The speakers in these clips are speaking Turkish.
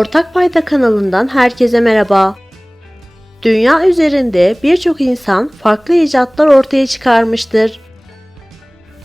Ortak Payda kanalından herkese merhaba. Dünya üzerinde birçok insan farklı icatlar ortaya çıkarmıştır.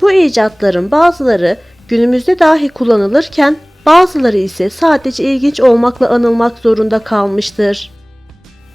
Bu icatların bazıları günümüzde dahi kullanılırken bazıları ise sadece ilginç olmakla anılmak zorunda kalmıştır.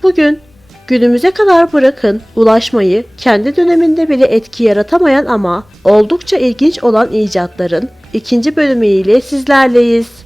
Bugün günümüze kadar bırakın ulaşmayı kendi döneminde bile etki yaratamayan ama oldukça ilginç olan icatların ikinci bölümüyle sizlerleyiz.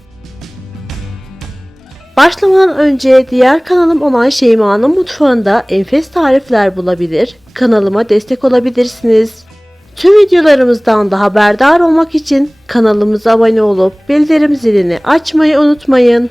Başlamadan önce diğer kanalım olan Şeyma'nın mutfağında enfes tarifler bulabilir, kanalıma destek olabilirsiniz. Tüm videolarımızdan da haberdar olmak için kanalımıza abone olup bildirim zilini açmayı unutmayın.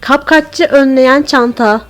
Kapkaççı önleyen çanta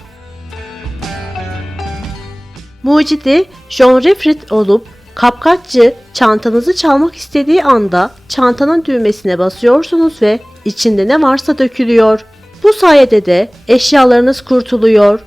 Mucidi John Refrit olup kapkaççı çantanızı çalmak istediği anda çantanın düğmesine basıyorsunuz ve içinde ne varsa dökülüyor. Bu sayede de eşyalarınız kurtuluyor.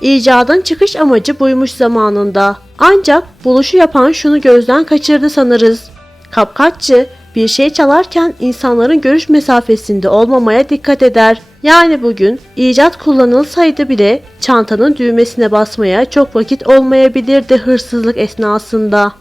İcadın çıkış amacı buymuş zamanında. Ancak buluşu yapan şunu gözden kaçırdı sanırız. Kapkaççı bir şey çalarken insanların görüş mesafesinde olmamaya dikkat eder. Yani bugün icat kullanılsaydı bile çantanın düğmesine basmaya çok vakit olmayabilirdi hırsızlık esnasında.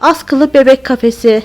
Askılı bebek kafesi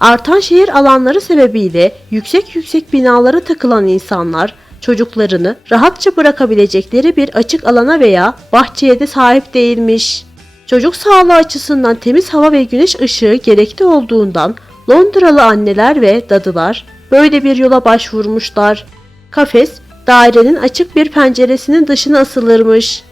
Artan şehir alanları sebebiyle yüksek yüksek binalara takılan insanlar çocuklarını rahatça bırakabilecekleri bir açık alana veya bahçeye de sahip değilmiş. Çocuk sağlığı açısından temiz hava ve güneş ışığı gerekli olduğundan Londralı anneler ve dadılar böyle bir yola başvurmuşlar. Kafes dairenin açık bir penceresinin dışına asılırmış.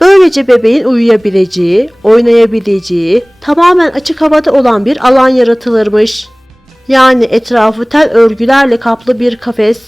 Böylece bebeğin uyuyabileceği, oynayabileceği, tamamen açık havada olan bir alan yaratılırmış. Yani etrafı tel örgülerle kaplı bir kafes.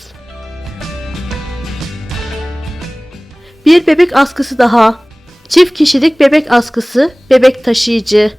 Bir bebek askısı daha. Çift kişilik bebek askısı, bebek taşıyıcı.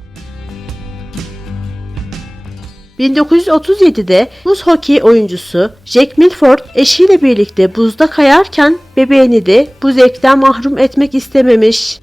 1937'de buz hokeyi oyuncusu Jack Milford eşiyle birlikte buzda kayarken bebeğini de bu zevkten mahrum etmek istememiş.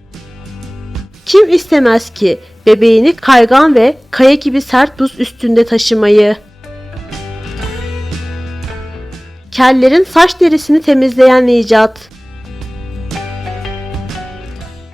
Kim istemez ki bebeğini kaygan ve kaya gibi sert buz üstünde taşımayı? Kellerin saç derisini temizleyen icat.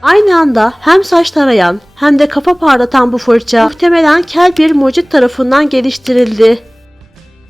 Aynı anda hem saç tarayan hem de kafa parlatan bu fırça muhtemelen kel bir mucit tarafından geliştirildi.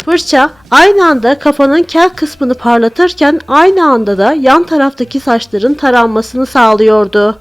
Fırça aynı anda kafanın kel kısmını parlatırken aynı anda da yan taraftaki saçların taranmasını sağlıyordu.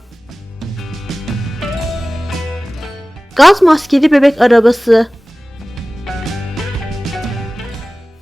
Gaz maskeli bebek arabası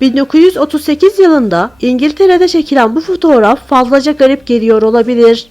1938 yılında İngiltere'de çekilen bu fotoğraf fazlaca garip geliyor olabilir.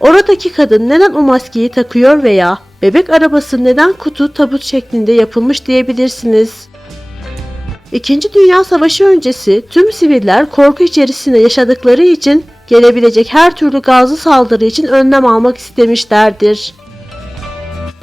Oradaki kadın neden o maskeyi takıyor veya bebek arabası neden kutu tabut şeklinde yapılmış diyebilirsiniz. İkinci Dünya Savaşı öncesi tüm siviller korku içerisinde yaşadıkları için gelebilecek her türlü gazlı saldırı için önlem almak istemişlerdir.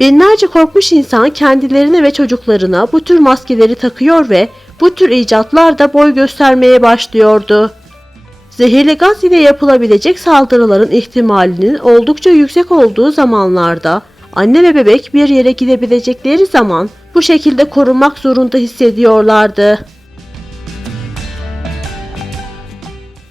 Binlerce korkmuş insan kendilerine ve çocuklarına bu tür maskeleri takıyor ve bu tür icatlar da boy göstermeye başlıyordu. Zehirli gaz ile yapılabilecek saldırıların ihtimalinin oldukça yüksek olduğu zamanlarda anne ve bebek bir yere gidebilecekleri zaman bu şekilde korunmak zorunda hissediyorlardı.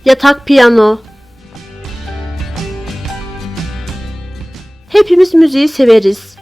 Yatak piyano Hepimiz müziği severiz.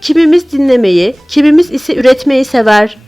Kimimiz dinlemeyi, kimimiz ise üretmeyi sever.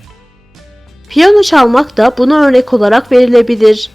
Piyano çalmak da buna örnek olarak verilebilir.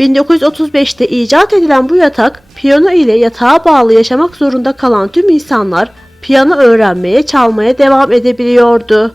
1935'te icat edilen bu yatak, piyano ile yatağa bağlı yaşamak zorunda kalan tüm insanlar piyano öğrenmeye, çalmaya devam edebiliyordu.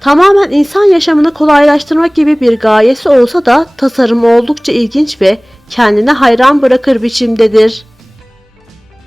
Tamamen insan yaşamını kolaylaştırmak gibi bir gayesi olsa da tasarımı oldukça ilginç ve kendine hayran bırakır biçimdedir.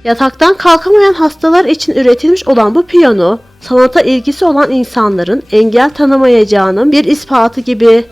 Yataktan kalkamayan hastalar için üretilmiş olan bu piyano, sanata ilgisi olan insanların engel tanımayacağının bir ispatı gibi.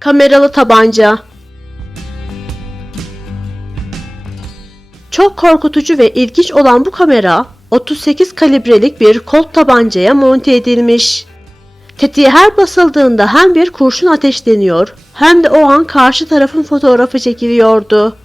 Kameralı tabanca Çok korkutucu ve ilginç olan bu kamera 38 kalibrelik bir kolt tabancaya monte edilmiş. Tetiğe her basıldığında hem bir kurşun ateşleniyor hem de o an karşı tarafın fotoğrafı çekiliyordu.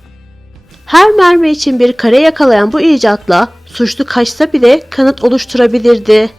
Her mermi için bir kare yakalayan bu icatla suçlu kaçsa bile kanıt oluşturabilirdi.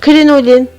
Krinolin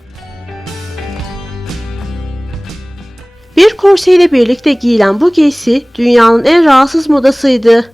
korseyle birlikte giyilen bu giysi dünyanın en rahatsız modasıydı.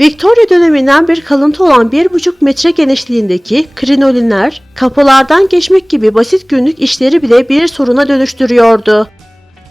Victoria döneminden bir kalıntı olan 1,5 metre genişliğindeki krinolinler kapılardan geçmek gibi basit günlük işleri bile bir soruna dönüştürüyordu.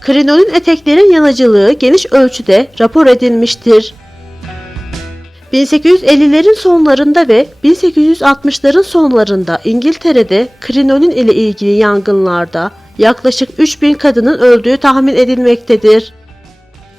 Krinolin eteklerin yanıcılığı geniş ölçüde rapor edilmiştir. 1850'lerin sonlarında ve 1860'ların sonlarında İngiltere'de krinolin ile ilgili yangınlarda yaklaşık 3000 kadının öldüğü tahmin edilmektedir.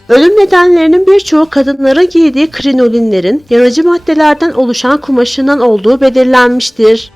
Ölüm nedenlerinin birçoğu kadınların giydiği krinolinlerin yanıcı maddelerden oluşan kumaşından olduğu belirlenmiştir.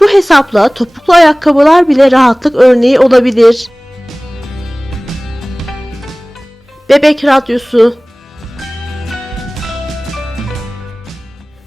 Bu hesapla topuklu ayakkabılar bile rahatlık örneği olabilir. Bebek radyosu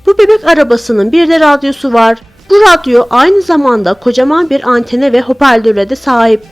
Bu bebek arabasının bir de radyosu var. Bu radyo aynı zamanda kocaman bir antene ve hoparlöre de sahip.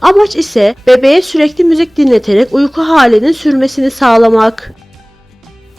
Amaç ise bebeğe sürekli müzik dinleterek uyku halinin sürmesini sağlamak.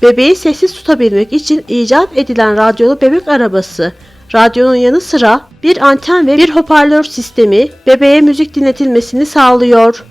Bebeği sessiz tutabilmek için icat edilen radyolu bebek arabası, radyonun yanı sıra bir anten ve bir hoparlör sistemi bebeğe müzik dinletilmesini sağlıyor.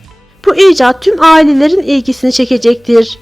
Bu icat tüm ailelerin ilgisini çekecektir.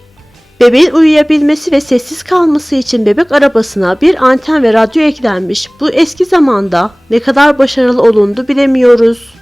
Bebeğin uyuyabilmesi ve sessiz kalması için bebek arabasına bir anten ve radyo eklenmiş. Bu eski zamanda ne kadar başarılı olundu bilemiyoruz.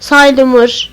Saylımır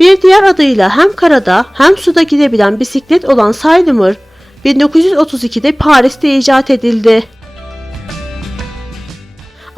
Bir diğer adıyla hem karada hem suda gidebilen bisiklet olan Saylımır 1932'de Paris'te icat edildi.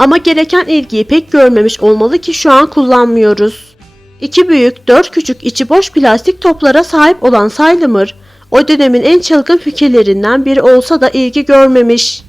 Ama gereken ilgiyi pek görmemiş olmalı ki şu an kullanmıyoruz. İki büyük, dört küçük içi boş plastik toplara sahip olan Saylımır, o dönemin en çılgın fikirlerinden biri olsa da ilgi görmemiş.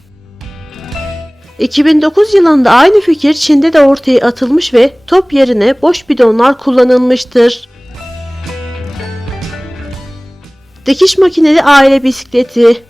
2009 yılında aynı fikir Çin'de de ortaya atılmış ve top yerine boş bidonlar kullanılmıştır. Dikiş makineli aile bisikleti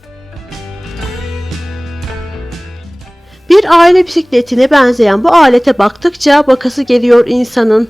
Bir aile bisikletine benzeyen bu alete baktıkça bakası geliyor insanın.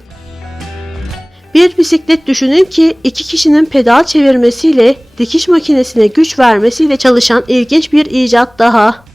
Bir bisiklet düşünün ki iki kişinin pedal çevirmesiyle dikiş makinesine güç vermesiyle çalışan ilginç bir icat daha.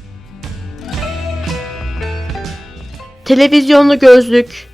Televizyonlu gözlük.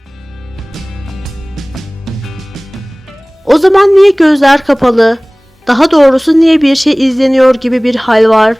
O zaman niye gözler kapalı? Daha doğrusu niye bir şey izleniyor gibi bir hal var?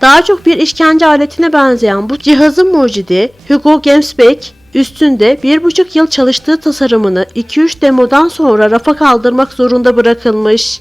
Daha çok bir işkence aletine benzeyen bu cihazın mucidi Hugo Gemsbeck üstünde bir buçuk yıl çalıştığı tasarımını 2-3 demodan sonra rafa kaldırmak zorunda bırakılmış.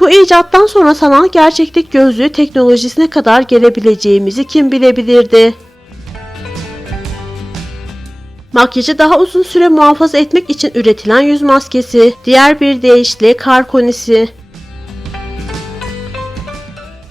Bu icattan sonra sanal gerçeklik gözlüğü teknolojisine kadar gelebileceğimizi kim bilebilirdi? Makyajı daha uzun süre muhafaza etmek için üretilen yüz maskesi, diğer bir deyişle kar konisi.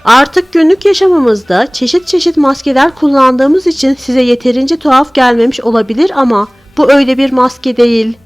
Artık günlük yaşamımızda çeşit çeşit maskeler kullandığımız için size yeterince tuhaf gelmemiş olabilir ama bu öyle bir maske değil.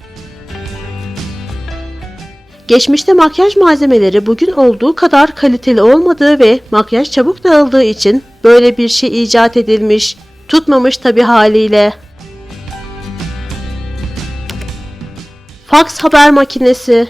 Geçmişte makyaj malzemeleri bugün olduğu kadar kaliteli olmadığı ve makyaj çabuk dağıldığı için böyle bir şey icat edilmiş. Tutmamış tabi haliyle. Fax haber makinesi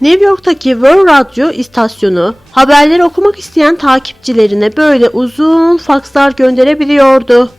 New York'taki World Radyo istasyonu haberleri okumak isteyen takipçilerine böyle uzun fakslar gönderebiliyordu.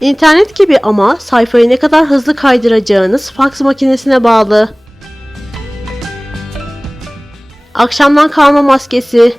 İnternet gibi ama sayfayı ne kadar hızlı kaydıracağınız faks makinesine bağlı. Akşamdan kalma maskesi.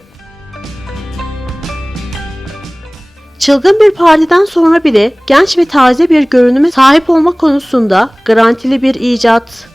Çılgın bir partiden sonra bile genç ve taze bir görünüme sahip olma konusunda garantili bir icat.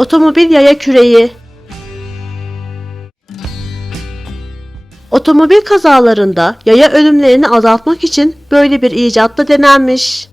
Otomobil yaya küreği Otomobil kazalarında yaya ölümlerini azaltmak için böyle bir icatla denenmiş.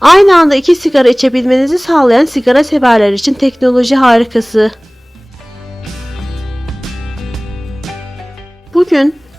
Aynı anda iki sigara içebilmenizi sağlayan sigara severler için teknoloji harikası.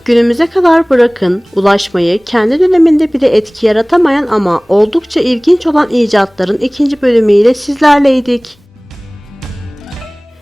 Günümüze kadar bırakın ulaşmayı kendi döneminde bile etki yaratamayan ama oldukça ilginç olan icatların ikinci bölümüyle sizlerleydik.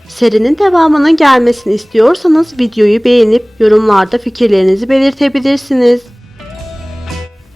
Serinin devamının gelmesini istiyorsanız videoyu beğenip yorumlarda fikirlerinizi belirtebilirsiniz.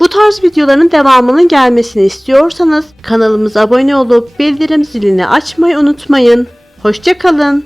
Bu tarz videoların devamının gelmesini istiyorsanız kanalımıza abone olup bildirim zilini açmayı unutmayın. Hoşçakalın.